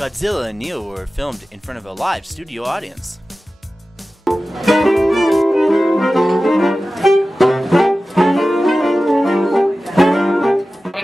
Godzilla and Neil were filmed in front of a live studio audience. Hey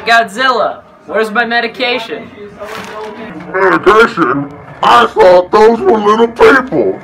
Godzilla, where's my medication? Medication? I thought those were little people.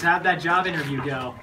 How'd that job interview go?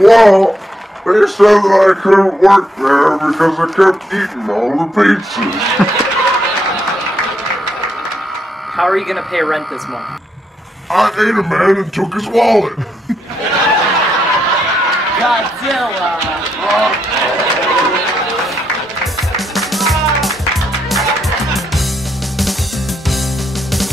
Well, they said that I couldn't work there because I kept eating all the pizzas. How are you gonna pay rent this month? I ate a man and took his wallet. Godzilla!